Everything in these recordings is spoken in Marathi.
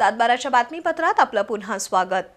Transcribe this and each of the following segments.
सातबाराच्या बातमीपत्रात आपलं पुन्हा स्वागत.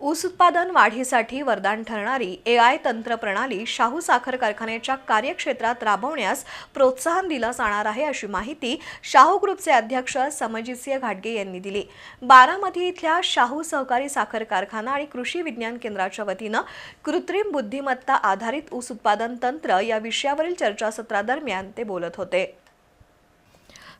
ऊस उत्पादन वाढीसाठी वरदान ठरणारी ए आय तंत्र प्रणाली शाहू साखर कारखान्याच्या कार्यक्षेत्रात राबवण्यास प्रोत्साहन दिलं जाणार आहे अशी माहिती शाहू ग्रुपचे अध्यक्ष समजितसिंह घाटगे यांनी दिली. बारामती इथल्या शाहू सहकारी साखर कारखाना आणि कृषी विज्ञान केंद्राच्या वतीनं कृत्रिम बुद्धिमत्ता आधारित ऊस उत्पादन तंत्र या विषयावरील चर्चासत्रादरम्यान ते बोलत होते.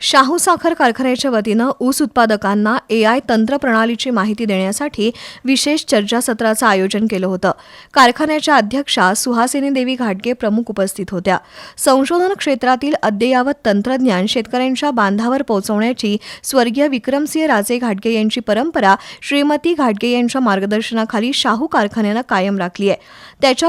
शाहू साखर कारखान्याच्या वतीनं ऊस उत्पादकांना ए आय तंत्र प्रणालीची माहिती देण्यासाठी विशेष चर्चासत्राचं आयोजन केलं होतं. कारखान्याच्या अध्यक्षा सुहासिनी देवी घाटगे प्रमुख उपस्थित होत्या. संशोधन क्षेत्रातील अद्ययावत तंत्रज्ञान शेतकऱ्यांच्या बांधावर पोहोचवण्याची स्वर्गीय विक्रमसिंह राजे घाटगे यांची परंपरा श्रीमती घाटगे यांच्या मार्गदर्शनाखाली शाहू कारखान्यानं कायम राखली आहे. त्याच्या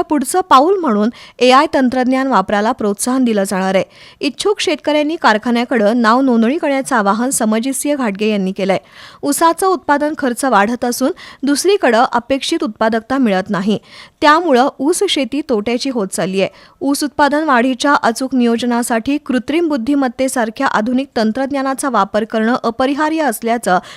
पुढचं पाऊल म्हणून ए आय तंत्रज्ञान वापराला प्रोत्साहन दिलं जाणार आहे. इच्छुक शेतकऱ्यांनी कारखान्याकडं नाव नोंदणी करण्याचं आवाहन समजितसिंह घाटगे यांनी केलंय. ऊसाचं उत्पादन खर्च वाढत असून दुसरीकडं अपेक्षित उत्पादकता मिळत नाही. त्यामुळं ऊस शेती तोट्याची होत चालली आहे. ऊस उत्पादन वाढीच्या अचूक नियोजनासाठी कृत्रिम बुद्धिमत्तेसारख्या आधुनिक तंत्रज्ञानाचा वापर करणं अपरिहार्य असल्याचं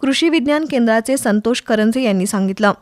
कृषी विज्ञान केंद्राचे संतोष करंजे यांनी सांगितलं.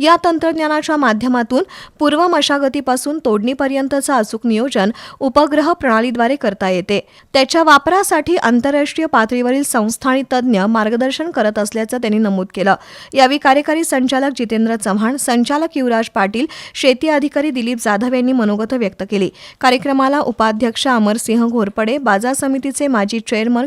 या तंत्रज्ञानाच्या माध्यमातून पूर्व मशागतीपासून तोडणीपर्यंतचं अचूक नियोजन उपग्रह प्रणालीद्वारे करता येते. त्याच्या वापरासाठी आंतरराष्ट्रीय पातळीवरील संस्था आणि तज्ज्ञ मार्गदर्शन करत असल्याचं त्यांनी नमूद केलं. यावेळी कार्यकारी संचालक जितेंद्र चव्हाण संचालक युवराज पाटील शेती अधिकारी दिलीप जाधव यांनी मनोगत व्यक्त केली. कार्यक्रमाला उपाध्यक्ष अमरसिंह घोरपडे बाजार समितीचे माजी चेअरमन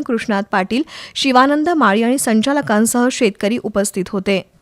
कृष्णात पाटील शिवानंद माळी आणि संचालकांसह शेतकरी उपस्थित होते.